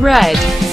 red,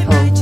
purple,